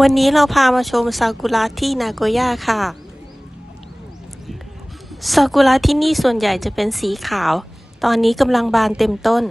วันนี้เราพามาชมซากุระที่นาโกย่าค่ะ ซากุระที่นี่ส่วนใหญ่จะเป็นสีขาว ตอนนี้กำลังบานเต็มต้น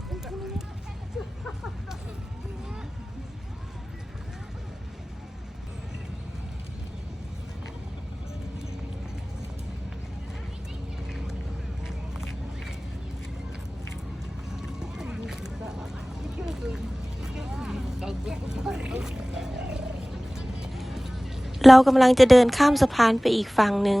เรากำลังจะเดินข้ามสะพานไปอีกฝั่งหนึ่ง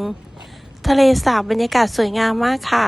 ทะเลสาบบรรยากาศสวยงามมากค่ะ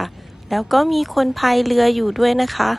แล้วก็มีคนพายเรืออยู่ด้วยนะคะ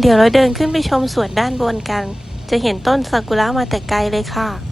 เดี๋ยวเราเดินขึ้นไปชมสวนด้านบนกัน จะเห็นต้นซากุระมาแต่ไกลเลยค่ะ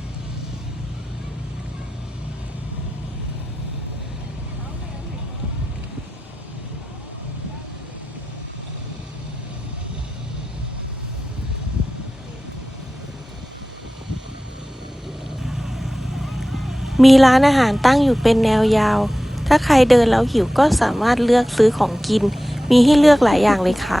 มีร้านอาหารตั้งอยู่เป็นแนวยาว ถ้าใครเดินแล้วหิวก็สามารถเลือกซื้อของกิน มีให้เลือกหลายอย่างเลยค่ะ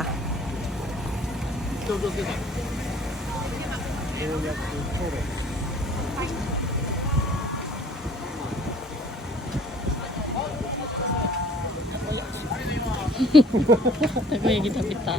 たこ焼き食べた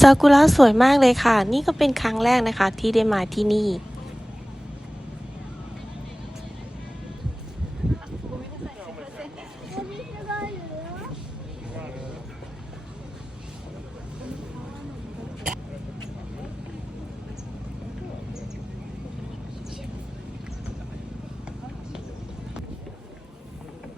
ซากุระสวยมากเลยค่ะ นี่ก็เป็นครั้งแรกนะคะที่ได้มาที่นี่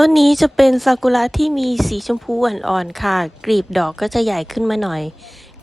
ต้นนี้จะเป็นซากุระที่มีสีชมพูอ่อนๆค่ะ กลีบดอกก็จะใหญ่ขึ้นมาหน่อย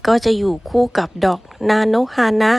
ก็จะอยู่คู่กับดอกนาโนฮานะ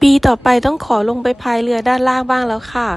ปีต่อไปต้องขอลงไปพายเรือด้านล่างบ้างแล้วค่ะ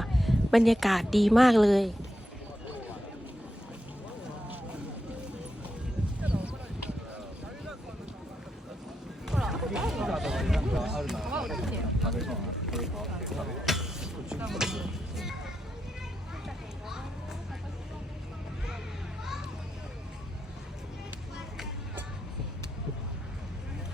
บรรยากาศดีมากเลย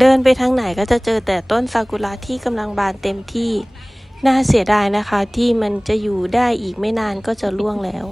เดินไปทางไหนก็จะเจอแต่ต้นซากุระที่กำลังบานเต็มที่ น่าเสียดายนะคะที่มันจะอยู่ได้อีกไม่นานก็จะล่วงแล้ว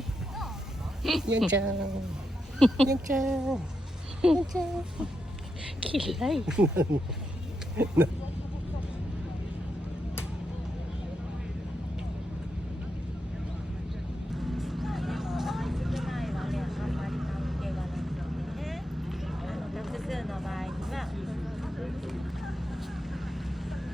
ยังจ้ายังจ้ายังจ้าขี้ไล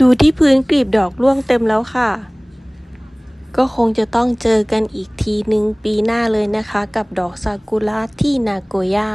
ดูที่พื้นกลีบดอกร่วงเต็มแล้วค่ะ ก็คงจะต้องเจอกันอีกทีหนึ่งปีหน้าเลยนะคะ กับดอกซากุระที่นาโกย่า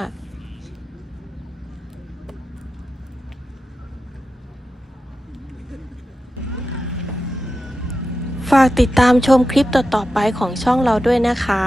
ฝากติดตามชมคลิปต่อๆไปของช่องเราด้วยนะคะ